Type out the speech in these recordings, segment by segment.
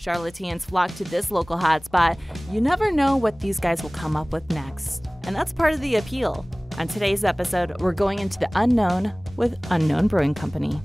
Charlotteans flock to this local hotspot. You never know what these guys will come up with next. And that's part of the appeal. On today's episode, we're going into the unknown with Unknown Brewing Company.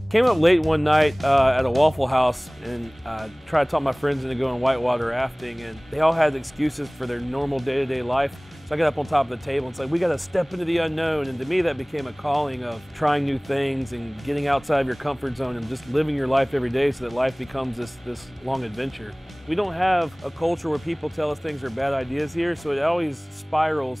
Came up late one night uh, at a Waffle House and uh, tried to talk my friends into going whitewater rafting, and they all had excuses for their normal day-to-day life. So I got up on top of the table and said, we got to step into the unknown. And to me, that became a calling of trying new things and getting outside of your comfort zone and just living your life every day so that life becomes this, this long adventure. We don't have a culture where people tell us things are bad ideas here, so it always spirals.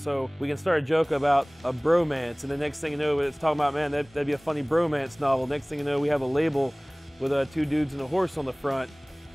So we can start a joke about a bromance, and the next thing you know, it's talking about, man, that, would be a funny bromance novel. Next thing you know, we have a label with uh, two dudes and a horse on the front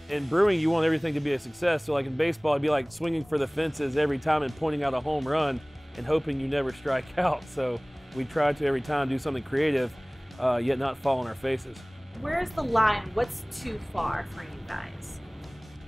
in brewing, you want everything to be a success. So like in baseball, it'd be like swinging for the fences every time and pointing out a home run and hoping you never strike out. So we try to every time do something creative, uh, yet not fall on our faces. Where's the line? What's too far for you guys?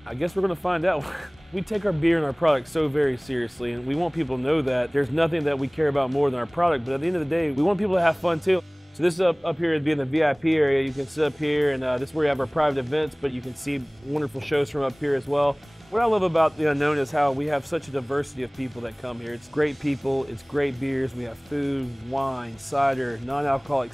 I guess we're going to find out. we take our beer and our product so very seriously, and we want people to know that there's nothing that we care about more than our product. But at the end of the day, we want people to have fun too. So this up, up here would be in the VIP area. You can sit up here and uh, this is where we have our private events, but you can see wonderful shows from up here as well. What I love about the unknown is how we have such a diversity of people that come here. It's great people, it's great beers, we have food, wine, cider, non-alcoholic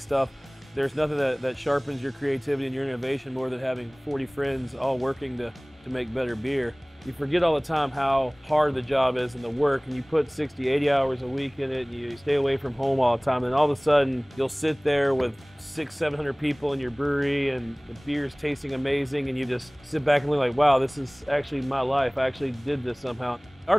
stuff. There's nothing that, that sharpens your creativity and your innovation more than having 40 friends all working to, to make better beer you forget all the time how hard the job is and the work and you put 60 80 hours a week in it and you stay away from home all the time and all of a sudden you'll sit there with six 700 people in your brewery and the beer's tasting amazing and you just sit back and look like wow this is actually my life. I actually did this somehow. Our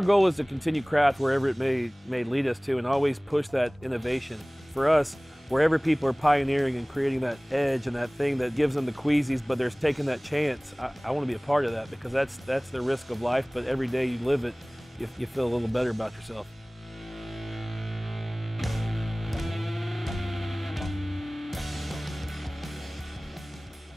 goal is to continue craft wherever it may may lead us to and always push that innovation. For us wherever people are pioneering and creating that edge and that thing that gives them the queasies, but they're taking that chance. I, I want to be a part of that because that's that's the risk of life. But every day you live it, you, you feel a little better about yourself.